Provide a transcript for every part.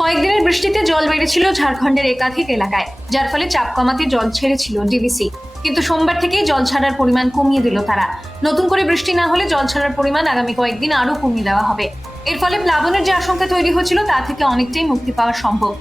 কয়েকদিনের বৃষ্টিতে জল বেড়েছিল ঝাড়খণ্ডের একাধিক এলাকায়, যার ফলে চাপ কমাতে জল ছেড়েছিল ডিবিসি কিন্তু সোমবার থেকেই জল ছাড়ার পরিমাণ কমিয়ে দিল তারা। নতুন করে বৃষ্টি না হলে জল ছাড়ার পরিমাণ আগামী কয়েকদিন আরও কমিয়ে দেওয়া হবে। এর ফলে প্লাবনের যে আশঙ্কা তৈরি হচ্ছিল তা থেকে অনেকটাই মুক্তি পাওয়া সম্ভব।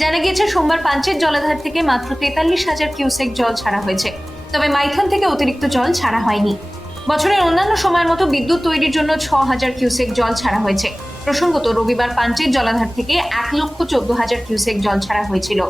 জানা গিয়েছে, সোমবার পাঞ্চের জলাধার থেকে মাত্র তেতাল্লিশ হাজার কিউসেক জল ছাড়া হয়েছে। তবে মাইথন থেকে অতিরিক্ত জল ছাড়া হয়নি। বছরের অন্যান্য সময়ের মতো বিদ্যুৎ তৈরির জন্য ছ হাজার কিউসেক জল ছাড়া হয়েছে। প্রসঙ্গত, রবিবার পাঞ্চের জলাধার থেকে এক লক্ষ চোদ্দ হাজার কিউসেক জল ছাড়া হয়েছিল।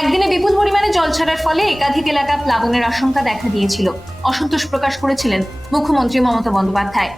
একদিনে বিপুল পরিমাণে জল ছাড়ার ফলে একাধিক এলাকা প্লাবনের আশঙ্কা দেখা দিয়েছিল। অসন্তোষ প্রকাশ করেছিলেন মুখ্যমন্ত্রী মমতা বন্দ্যোপাধ্যায়।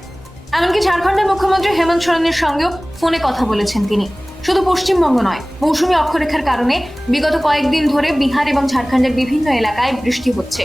এমনকি ঝাড়খণ্ডের মুখ্যমন্ত্রী হেমন্ত সোরেনের সঙ্গেও ফোনে কথা বলেছেন তিনি। শুধু পশ্চিমবঙ্গ নয়, মৌসুমী অক্ষরেখার কারণে বিগত কয়েকদিন ধরে বিহার এবং ঝাড়খণ্ডের বিভিন্ন এলাকায় বৃষ্টি হচ্ছে।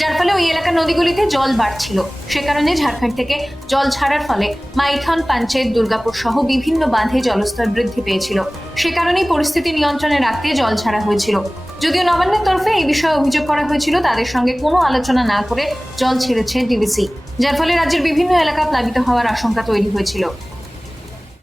যার ফলে ওই এলাকার নদীগুলিতে জল বাড়ছিল। সে কারণে ঝাড়খণ্ড থেকে জল ছাড়ার ফলে মাইথন পাঞ্চেত দুর্গাপুর সহ বিভিন্ন বাঁধে জলস্তর বৃদ্ধি পেয়েছিল। সে কারণেই পরিস্থিতি নিয়ন্ত্রণে রাখতে জল ছাড়া হয়েছিল। যদিও নবান্নের তরফে এই বিষয়ে অভিযোগ করা হয়েছিল, তাদের সঙ্গে কোনো আলোচনা না করে জল ছেড়েছে ডিবিসি, যার ফলে রাজ্যের বিভিন্ন এলাকা প্লাবিত হওয়ার আশঙ্কা তৈরি হয়েছিল।